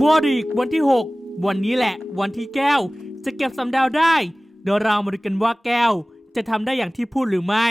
บอดีกวันที่ 6 วันนี้แหละ วันที่แก้ว จะเก็บสำดาวได้ เดี๋ยวเรามาดูกันว่าแก้ว จะทำได้อย่างที่พูดหรือไม่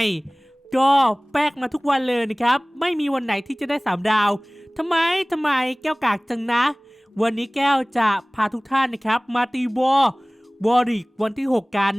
ก็แป๊กมาทุกวันเลยนะครับ ไม่มีวันไหนที่จะได้สามดาวทำไมทำไมแก้วกากจังนะ วันนี้แก้วจะพาทุกท่านนะครับ มาตีวอวอริกวันที่ 6 กัน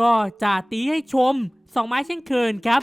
ก็จะตีให้ชม 2 ไม้เช่นเคยครับ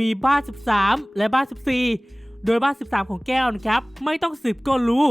มีบ้าน 13 และบ้าน 14 โดยบ้าน 13 ของแก้วนะครับ ไม่ต้องสืบก็รู้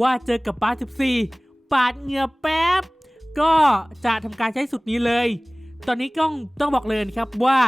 ว่าเจอกับบ้าน14 ปาดเหงื่อแป๊บ ก็จะทำการใช้สุดนี้เลย ตอนนี้ก็ต้องบอกเลยนะครับว่า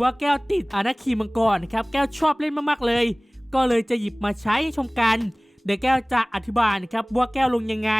ว่าแก้วติดอาณาคีมังกรนะครับ แก้วชอบเล่นมากๆเลย ก็เลยจะหยิบมาใช้ให้ชมกัน เดี๋ยวแก้วจะอธิบายนะครับว่าแก้วลงยังไง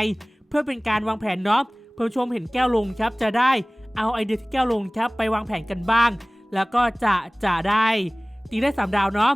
เพื่อเป็นการวางแผนเนาะเพื่อนชมเห็นแก้วลงครับจะได้เอาไอเดียที่แก้วลงครับไปวางแผนกันบ้าง แล้วก็จะจะได้ตีได้ 3 ดาวเนาะ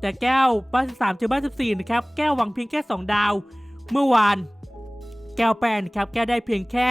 แต่แก้วบ้าน13เจอบ้าน14นะครับแก้วหวังเพียงแค่ 2 ดาว เมื่อวาน แก้วแปนครับแก้วได้เพียงแค่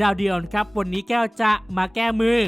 ดาวเดียวนครับ วันนี้แก้วจะมาแก้มือ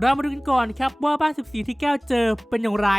เรามาดูกันก่อนครับว่าบ้าน 14 ที่แก้วเจอเป็นอย่างไร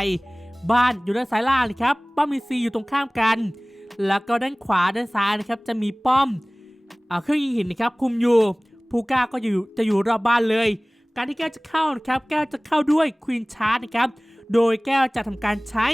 บ้านอยู่ด้านซ้ายล่างครับป้อมมีซีอยู่ตรงข้ามกัน แล้วก็ด้านขวาด้านซ้ายนะครับจะมีป้อมอเครื่องยิงหินนะครับคุมอยู่ผู้ก้าก็อยู่จะอยู่รอบบ้านเลย การที่แก้วจะเข้านะครับแก้วจะเข้าด้วยควีนชาร์ดนะครับโดยแก้วจะทำการใช้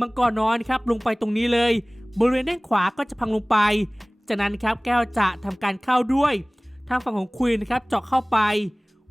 มังกรน้อยนะครับลงไปตรงนี้เลย บริเวณด้านขวาก็จะพังลงไป จากนั้นครับแก้วจะทำการเข้าด้วย ทางฝั่งของควีนนะครับเจาะเข้าไป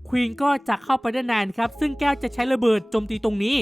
ควีนก็จะเข้าไปด้านในนครับ ซึ่งแก้วจะใช้ระเบิดโจมตีตรงนี้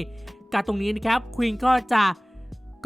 การตรงนี้นะครับ ควีนก็จะ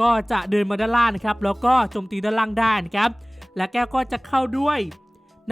ก็จะเดินมาด้านล่างนะครับ แล้วก็โจมตีด้านล่างได้นะครับ และแก้วก็จะเข้าด้วย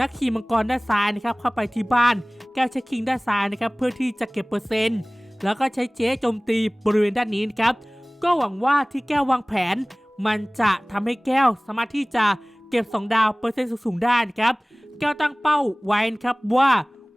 นักขี่มังกรด้านซ้ายนะครับ เข้าไปที่บ้าน แก้วใช้คิงด้านซ้ายนะครับ เพื่อที่จะเก็บเปอร์เซ็นต์ แล้วก็ใช้เจ๊โจมตีบริเวณด้านนี้นะครับ ก็หวังว่าที่แก้ววางแผน มันจะทำให้แก้วสามารถที่จะเก็บ 2 ดาวเปอร์เซ็นต์สูงๆได้นะครับ แก้วตั้งเป้าไว้นะครับว่า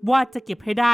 ว่าจะเก็บให้ได้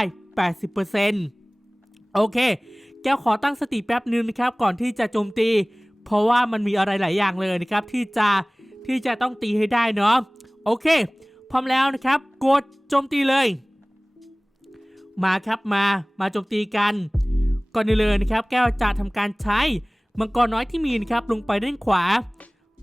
80%โอเค แก้วขอตั้งสติแป๊บนึงนะครับ ก่อนที่จะโจมตี เพราะว่ามันมีอะไรหลายอย่างเลยนะครับ ที่จะที่จะต้องตีให้ได้เนาะโอเค พร้อมแล้วนะครับ กดโจมตีเลย มาครับมามาโจมตีกัน ก่อนอื่นเลยนะครับ แก้วจะทำการใช้ มังกรน้อยที่มีนะครับลงไปด้านขวา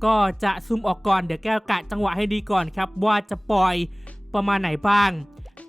ก็จะซูมออกก่อนเดี๋ยวแก้วกะจังหวะให้ดีก่อนครับ ว่าจะปล่อยประมาณไหนบ้าง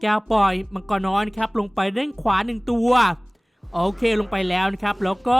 แก้วปล่อยมังกรน้อยครับ ลงไปด้านขวาหนึ่งตัว โอเคลงไปแล้วนะครับ แล้วก็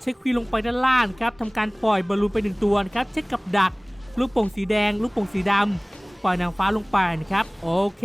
เช็คควีลงไปด้านล่างครับทำการปล่อยบอลลูนไปหนึ่งตัวนะครับเช็คกับดักลูกโป่งสีแดง ลูกโป่งสีดำปล่อยนางฟ้าลงไปนะครับ โอเค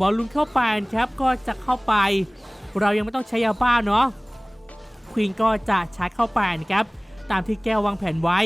บอลลูนเข้าไปนะครับก็จะเข้าไป เรายังไม่ต้องใช้ยาบ้าเนาะ ควีนก็จะชาร์จเข้าไปนะครับตามที่แก้ววางแผนไว้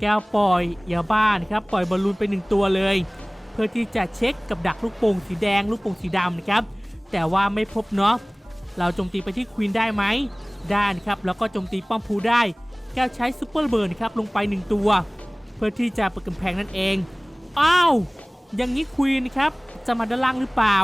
แก้วปล่อยยาบ้านครับปล่อยบอลลูนไปหนึ่งตัวเลย เพื่อที่จะเช็คกับดักลูกโป่งสีแดงลูกโป่งสีดำนะครับแต่ว่าไม่พบเนาะเราโจมตีไปที่ควีนได้ไหมได้นะครับแล้วก็โจมตีป้อมพูได้ แก้วใช้ซูเปอร์เบิร์นครับลงไป 1 ตัว เพื่อที่จะเปิดกำแพงนั่นเองอ้าวอย่างนี้ควีนครับจะมาด้านล่างหรือเปล่า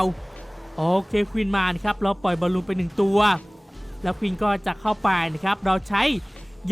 โอเคควีนมานะครับเราปล่อยบอลลูนไป 1 ตัว แล้วควีนก็จะเข้าไปนะครับ เราใช้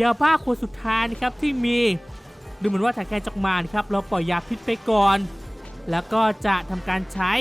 ยาบ้าขวดสุดท้ายนะครับที่มีดูเหมือนว่าถังแกนจะมานครับเราปล่อยยาพิษไปก่อน แล้วก็จะทำการใช้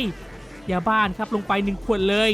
ยาบ้านครับลงไป1ขวดเลย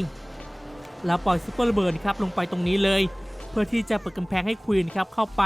แล้วปล่อยซุปเปอร์ระเบิดครับลงไปตรงนี้เลย เพื่อที่จะเปิดกำแพงให้ควีนครับเข้าไป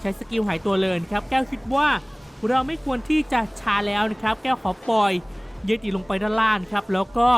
ใช้สกิลหายตัวเลยครับแก้วคิดว่าเราไม่ควรที่จะชาแล้วนะครับ แก้วขอปล่อยเยติลงไปด้านล่างครับแล้วก็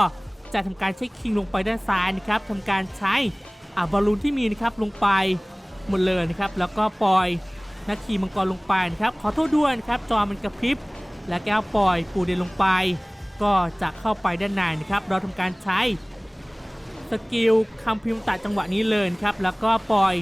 จะทำการใช้คิงลงไปด้านซ้ายนะครับทำการใช้ อ่าบอลลูนที่มีนะครับลงไปหมดเลยนะครับแล้วก็ปล่อยนักขี่มังกรลงไปนะครับขอโทษด้วยนะครับจอมันกระพริบ และแก้วปล่อยปูเดนลงไป ก็จะเข้าไปด้านในนะครับเราทำการใช้สกิลคำพิมพ์ตัดจังหวะนี้เลยครับแล้วก็ปล่อย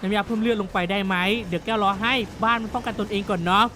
น้ำยาเพิ่มเลือดลงไปได้ไหมเดี๋ยวแก้วรอให้บ้านมันป้องกันตนเองก่อนเนาะ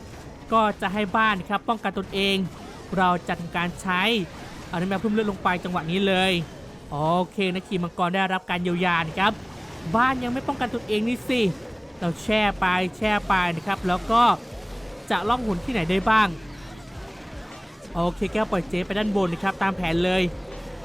ก็จะให้บ้านครับป้องกันตนเอง เราจะทำการใช้เอาน้ำยาเพิ่มเลือดลงไปจังหวะนี้เลย โอเคนะขี่มังกรได้รับการเยียวยานะครับ บ้านยังไม่ป้องกันตนเองนี่สิ เราแช่ไปแช่ไปนะครับ แล้วก็จะล่องหนที่ไหนได้บ้าง โอเคแก้วปล่อยเจไปด้านบนนะครับ ตามแผนเลย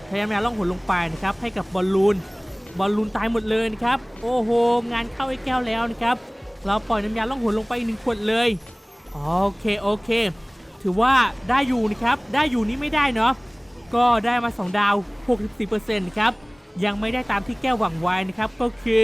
พยายามล่องหนลงไปนะครับ ให้กับบอลลูน บอลลูนตายหมดเลยนะครับ โอ้โห งานเข้าไอ้แก้วแล้วนะครับ เราปล่อยน้ำยาล่องหนลงไปอีกหนึ่งขวดเลย โอเคโอเค ถือว่าได้อยู่นะครับ ได้อยู่นี่ไม่ได้เนาะ ก็ได้มา 2 ดาว 64%นะครับ ยังไม่ได้ตามที่แก้วหวังไว้นะครับ ก็คือ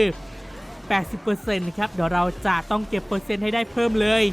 80%นะครับ เดี๋ยวเราจะต้องเก็บเปอร์เซ็นต์ให้ได้เพิ่มเลย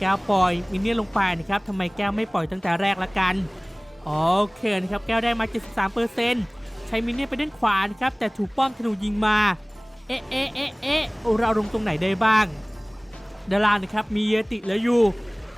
แก้วปล่อยมินเนี่ยลงไปนะครับทำไมแก้วไม่ปล่อยตั้งแต่แรกละกัน โอเคนะครับ แก้วได้มา 73%ใช้มินเนี่ยไปด้านขวานะครับ แต่ถูกป้อมธนูยิงมา เอ๊ะเอ๊ะเอ๊ะเอ๊ะเราลงตรงไหนได้บ้างดารานะครับ มีเยติเหลืออยู่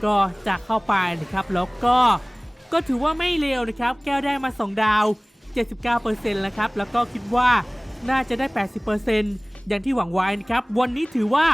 ก็จะเข้าไปนะครับ แล้วก็ ก็ถือว่าไม่เลวนะครับ แก้วได้มา 2 ดาว 79%แล้วครับ แล้วก็คิดว่าน่าจะได้ 80%อย่างที่หวังไว้นะครับ วันนี้ถือว่า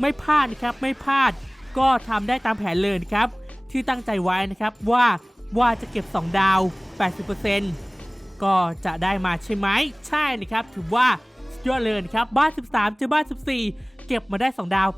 ไม่พลาดนะครับไม่พลาด ก็ทำได้ตามแผนเลยนะครับ ที่ตั้งใจไว้นะครับว่าว่าจะเก็บ 2 ดาว 80%ก็จะได้มาใช่ไหมใช่นะครับ ถือว่าสุดยอดเลยนะครับบ้าน 13เจอบ้าน 14 เก็บมาได้ 2 ดาว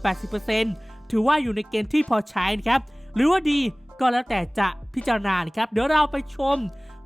80%ถือว่าอยู่ในเกณฑ์ที่พอใช้นะครับ หรือว่าดี ก็แล้วแต่จะพิจารณานะครับ เดี๋ยวเราไปชม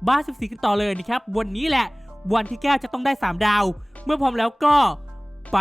บ้าน14กันต่อเลยนะครับ วันนี้แหละวันที่แก้วจะต้องได้ 3 ดาว เมื่อพร้อมแล้วก็ไป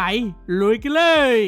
ลุยกันเลย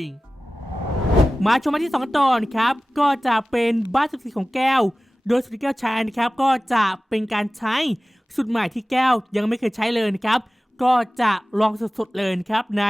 มาชมมาที่2ตอนครับ ก็จะเป็นบ้าน14ของแก้ว โดยสุดที่แก้วใช้นะครับ ก็จะเป็นการใช้สุดใหม่ที่แก้วยังไม่เคยใช้เลยนะครับ ก็จะลองสดๆเลยครับใน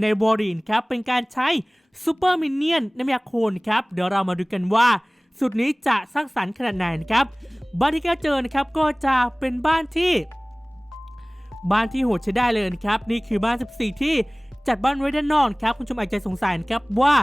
ในบอรีนครับเป็นการใช้ซูเปอร์มินเนี่ยนน้ำยาโคนครับเดี๋ยวเรามาดูกันว่า สุดนี้จะสร้างสรรค์ขนาดไหนนะครับ บ้านที่แก้วเจอนะครับก็จะเป็นบ้านที่ บ้านที่โหดใช้ได้เลยนะครับ นี่คือบ้าน 14 ที่จัดบ้านไว้ด้านนอกนครับคุณชมอาจจะสงสัยนะครับว่า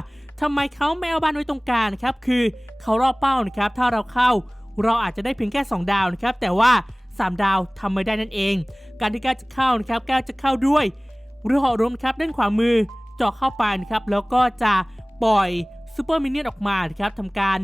ทำไมเขาไม่เอาบ้านไว้ตรงกลางครับคือเขารอบเป้านะครับถ้าเราเข้าเราอาจจะได้เพียงแค่ 2 ดาวนะครับแต่ว่า 3 ดาวทำไม่ได้นั่นเอง การที่แก้วจะเข้านะครับแก้วจะเข้าด้วยเรือหอรมครับด้านขวามือเจาะเข้าไปนะครับแล้วก็จะปล่อยซูเปอร์มินเนี่ยนออกมานะครับทำการ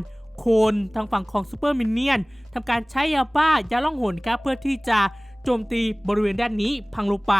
คนทางฝั่งของซูเปอร์มินเนี่ยนทำการใช้ยาบ้ายาล่องหนครับเพื่อที่จะโจมตีบริเวณด้านนี้พังลงไป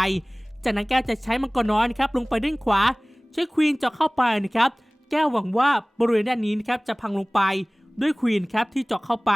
จากนั้นแก้วจะใช้มังกรน้อยนะครับลงไปด้านขวาใช้ควีนเจาะเข้าไปนะครับแก้วหวังว่าบริเวณด้านนี้นะครับจะพังลงไปด้วยควีนครับที่เจาะเข้าไป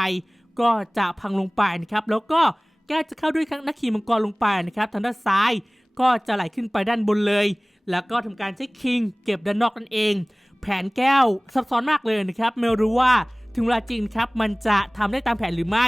ก็จะพังลงไปนะครับแล้วก็แก้วจะเข้าด้วยนักขี่มังกรลงไปนะครับทางด้านซ้ายก็จะไหลขึ้นไปด้านบนเลย แล้วก็ทำการใช้คิงเก็บด้านนอกนั่นเอง แผนแก้วซับซ้อนมากเลยนะครับไม่รู้ว่า ถึงเวลาจริงครับมันจะทำได้ตามแผนหรือไม่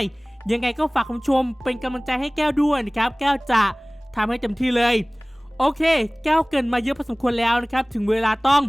ยังไงก็ฝากคุณชมเป็นกำลังใจให้แก้วด้วยนะครับ แก้วจะทำให้เต็มที่เลย โอเค แก้วเกินมาเยอะพอสมควรแล้วนะครับ ถึงเวลาต้อง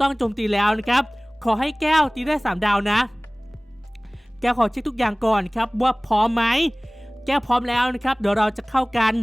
ต้องโจมตีแล้วนะครับ ขอให้แก้วตีได้ 3 ดาวนะ แก้วขอเช็คทุกอย่างก่อนครับว่าพร้อมไหมแก้วพร้อมแล้วนะครับ เดี๋ยวเราจะเข้ากัน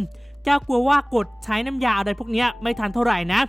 แก้วกลัวว่ากดใช้น้ำยาอะไรพวกนี้ไม่ทันเท่าไหร่นะ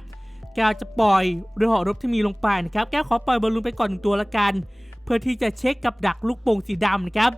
แก้วจะปล่อยเรือเหอรบที่มีลงไปนะครับ แก้วขอปล่อยบอลลูนไปก่อนหนึ่งตัวละกัน เพื่อที่จะเช็คกับดักลูกโป่งสีดำนะครับ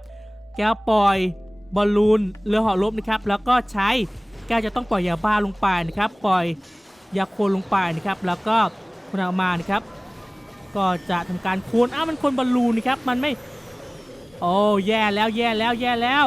แก้วปล่อยบอลลูนเรือเหอรบนะครับ แล้วก็ใช้แก้วจะต้องปล่อยยาบ้าลงไปนะครับ ปล่อยยาโคลนลงไปนะครับ แล้วก็คุณเอามานะครับ ก็จะทำการโคนอ้าวมันโคนบอลลูนนะครับ มันไม่ โอ้แย่แล้วแย่แล้วแย่แล้ว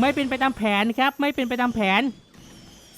ไม่เป็นไปตามแผนนะครับ ไม่เป็นไปตามแผน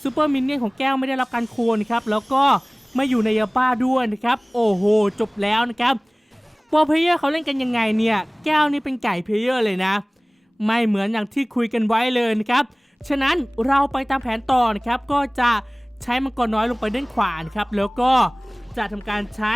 ซูเปอร์มินเนี่ยของแก้วไม่ได้รับการโคนนะครับ แล้วก็ไม่อยู่ในยาบ้าด้วยนะครับ โอ้โห จบแล้วนะครับ โปรเพลเยอร์เขาเล่นกันยังไงเนี่ย แก้วนี่เป็นไก่เพลเยอร์เลยนะ ไม่เหมือนอย่างที่คุยกันไว้เลยนะครับ ฉะนั้นเราไปตามแผนต่อนะครับ ก็จะใช้มังกรน้อยลงไปด้านขวานะครับ แล้วก็จะทำการใช้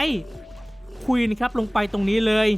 ควีนครับลงไปตรงนี้เลย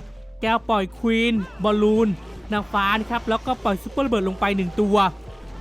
แก้วปล่อยควีนบอลลูนนางฟ้านะครับ แล้วก็ปล่อยซุปเปอร์ระเบิดลงไป 1 ตัว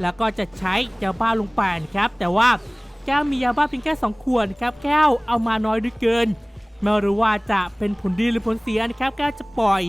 แล้วก็จะใช้ยาบ้าลงไปนะครับ แต่ว่าแก้วมียาบ้าเพียงแค่2ขวดนครับ แก้วเอามาน้อยด้วยเกิน ไม่รู้ว่าจะเป็นผลดีหรือผลเสียนะครับแก้วจะปล่อย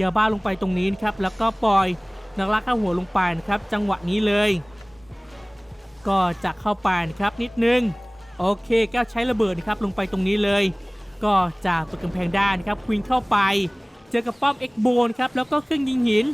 ยาบ้าลงไปตรงนี้นะครับแล้วก็ปล่อยนักลักข้าหัวลงไปนะครับจังหวะนี้เลย ก็จะเข้าไปนะครับนิดนึงโอเคแก้วใช้ระเบิดนะครับลงไปตรงนี้เลย ก็จะเปิดกำแพงได้นะครับควีนเข้าไป เจอกับป้อมเอ็กโบนครับแล้วก็เครื่องยิงหิน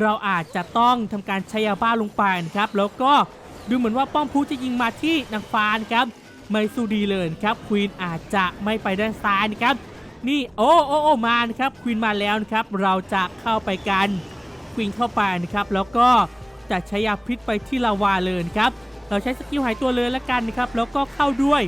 เราอาจจะต้องทำการใช้ยาบ้าลงไปนะครับแล้วก็ดูเหมือนว่าป้อมพูจะยิงมาที่นางฟ้านะครับ ไม่สู้ดีเลยครับควีนอาจจะไม่ไปด้านซ้ายนะครับ นี่โอ้โอ้โอ้มานะครับควีนมาแล้วนะครับ เราจะเข้าไปกันควีนเข้าไปนะครับ แล้วก็จะใช้ยาพิษไปที่ลาวาเลยนะครับ เราใช้สกิลหายตัวเลยละกันนะครับ แล้วก็เข้าด้วย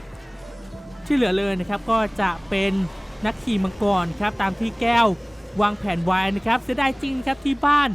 ที่เหลือเลยนะครับก็จะเป็นนักขี่มังกรครับตามที่แก้ววางแผนไว้นะครับ เสียดายจริงครับที่บ้าน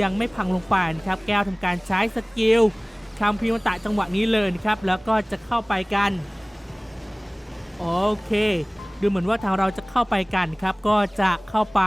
ยังไม่พังลงไปนะครับ แก้วทำการใช้สกิล คำพิมพ์ตะจังหวะนี้เลยนะครับ แล้วก็จะเข้าไปกันโอเค ดูเหมือนว่าทางเราจะเข้าไปกันครับ ก็จะเข้าไป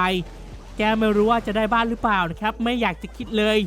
แกไม่รู้ว่าจะได้บ้านหรือเปล่านะครับ ไม่อยากจะคิดเลย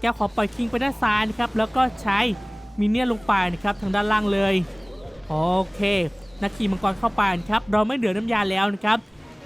แกขอปล่อยคิงไปด้านซ้ายนะครับ แล้วก็ใช้มินเนี่ยนลงไปนะครับทางด้านล่างเลยโอเคนักขี่มังกรเข้าไปนะครับ เราไม่เหลือน้ำยาแล้วนะครับ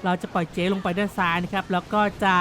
เราจะปล่อยเจลงไปด้านซ้ายนะครับ แล้วก็จะ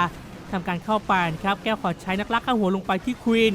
ทำการเข้าไปนะครับ แก้วขอใช้นักลักข้าหัวลงไปที่ควีน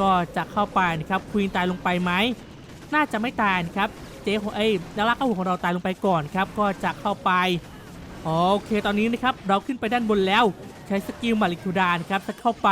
ก็จะเข้าไปนะครับควีนตายลงไปไหมน่าจะไม่ตายนะครับเจ๊ของเอ้ยนักลักข้าหัวของเราตายลงไปก่อนครับก็จะเข้าไปโอเคตอนนี้นะครับเราขึ้นไปด้านบนแล้วใช้สกิลมาริคูดานครับจะเข้าไป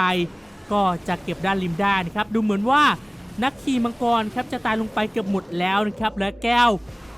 ก็จะเก็บด้านริมได้นะครับดูเหมือนว่านักขี่มังกรครับจะตายลงไปเกือบหมดแล้วนะครับและแก้ว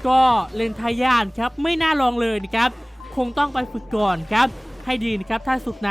ก็เลนทายานครับไม่น่าลองเลยนะครับคงต้องไปฝึกก่อนครับให้ดีนะครับถ้าสุดไหน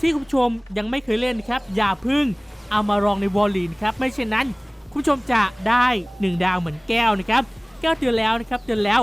ที่คุณผู้ชมยังไม่เคยเล่นนะครับอย่าพึ่ง เอามาลองในวอลลีนะครับ ไม่เช่นนั้น คุณผู้ชมจะได้ 1 ดาวเหมือนแก้วนะครับ แก้วเตือนแล้วนะครับเตือนแล้ว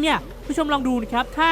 เนี่ยผู้ชมลองดูนะครับถ้า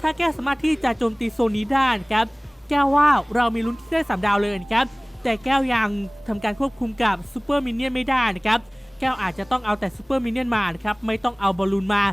ถ้าแก้วสามารถที่จะโจมตีโซนนี้ได้นะครับแก้วว่าเรามีลุ้นที่ได้สามดาวเลยนะครับแต่แก้วยังทำการควบคุมกับซูเปอร์มินเนี่ยนไม่ได้นะครับแก้วอาจจะต้องเอาแต่ซูเปอร์มินเนี่ยนมานะครับไม่ต้องเอาบอลลูนมา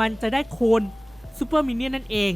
มันจะได้โคนซูเปอร์มินเนี่ยนนั่นเอง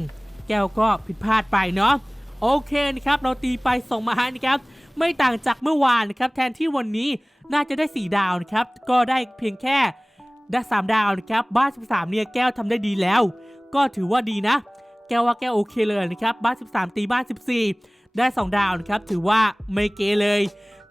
แก้วก็ผิดพลาดไปเนาะโอเคนะครับเราตีไปส่งมาให้นะครับ ไม่ต่างจากเมื่อวานนะครับแทนที่วันนี้น่าจะได้ 4 ดาวนะครับก็ได้เพียงแค่ได้ 3 ดาวนะครับบ้าน 13 เนี่ยแก้วทำได้ดีแล้ว ก็ถือว่าดีนะ แก้วว่าแก้วโอเคเลยนะครับบ้าน 13 ตีบ้าน 14 ได้ 2 ดาวนะครับถือว่าไม่เกเลย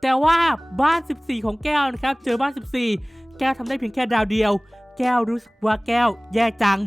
แต่ว่าบ้าน 14 ของแก้วนะครับเจอบ้าน 14 แก้วทำได้เพียงแค่ดาวเดียว แก้วรู้สึกว่าแก้วแย่จัง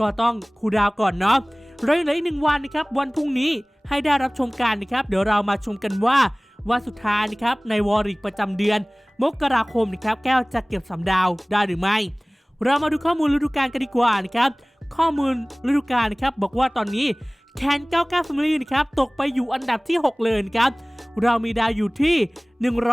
ก็ต้องคูดาวก่อนเนาะเราเหลืออีกหนึ่งวันนะครับวันพรุ่งนี้ให้ได้รับชมกันนะครับ เดี๋ยวเรามาชมกันว่า วันสุดท้ายนะครับในวอริกประจำเดือน มกราคมนะครับแก้วจะเก็บสามดาวได้หรือไม่ เรามาดูข้อมูลฤดูกาลกันดีกว่านะครับข้อมูลฤดูกาลนะครับบอกว่าตอนนี้แคน99 Family นะครับตกไปอยู่อันดับที่ 6 เลยนะครับเรามีดาวอยู่ที่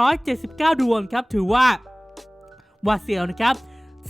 179 ดวงครับถือว่าวาเสียวนะครับ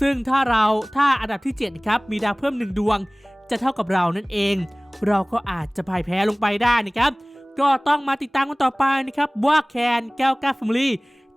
ซึ่งถ้าเราถ้าอันดับที่7นะครับมีดาวเพิ่ม 1 ดวง จะเท่ากับเรานั่นเอง เราก็อาจจะพ่ายแพ้ลงไปได้นะครับ ก็ต้องมาติดตามกันต่อไปนะครับว่าแคน99 Family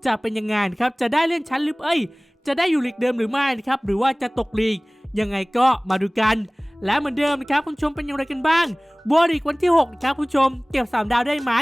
จะเป็นยังไงครับจะได้เลื่อนชั้นหรือเอ้ย จะได้อยู่ลีกเดิมหรือไม่นะครับหรือว่าจะตกลีกยังไงก็มาดูกัน และเหมือนเดิมนะครับคุณผู้ชมเป็นอย่างไรกันบ้างบอริกวันที่6นะครับคุณผู้ชมเก็บ 3 ดาวได้ไหม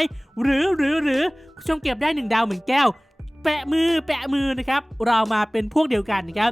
หรือหรือหรือคุณผู้ชมเก็บได้ 1 ดาวเหมือนแก้ว แปะมือแปะมือนะครับเรามาเป็นพวกเดียวกันนะครับ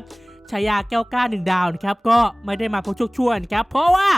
ฉายาแก้วก้า1ดาวนะครับก็ไม่ได้มาเพราะชคช่วยนะครับเพราะว่า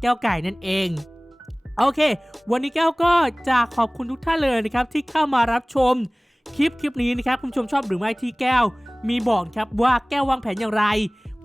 แก้วไก่นั่นเอง โอเค วันนี้แก้วก็จะขอบคุณทุกท่านเลยนะครับที่เข้ามารับชมคลิปคลิปนี้นะครับคุณผู้ชมชอบหรือไม่ที่แก้ว มีบอกครับว่าแก้ววางแผนอย่างไร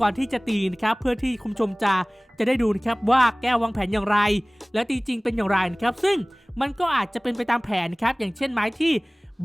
ก่อนที่จะตีนะครับเพื่อที่คุณผู้ชมจะจะได้ดูนะครับว่าแก้ววางแผนอย่างไร และตีจริงเป็นอย่างไรนะครับซึ่งมันก็อาจจะเป็นไปตามแผนนะครับอย่างเช่นไม้ที่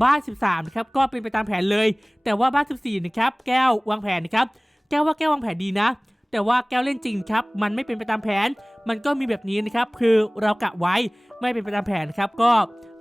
บ้าน 13นะครับก็เป็นไปตามแผนเลย แต่ว่าบ้าน 14นะครับแก้ววางแผนนะครับแก้วว่าแก้ววางแผนดีนะ แต่ว่าแก้วเล่นจริงครับมันไม่เป็นไปตามแผน มันก็มีแบบนี้นะครับคือเรากะไว้ไม่เป็นไปตามแผนครับก็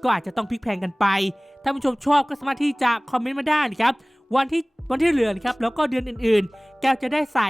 ก็อาจจะต้องพลิกแพลงกันไป ถ้าผู้ชมชอบก็สามารถที่จะคอมเมนต์มาได้นะครับวันที่วันที่เหลือนะครับแล้วก็เดือนอื่นๆ แก้วจะได้ใส่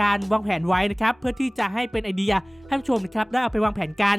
การวางแผนไว้นะครับเพื่อที่จะให้เป็นไอเดียให้ผู้ชมนะครับได้เอาไปวางแผนกัน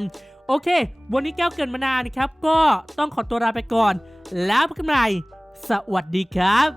โอเค วันนี้แก้วเกินมานานนะครับ ก็ต้องขอตัวลาไปก่อน แล้วพบกันใหม่สวัสดีครับ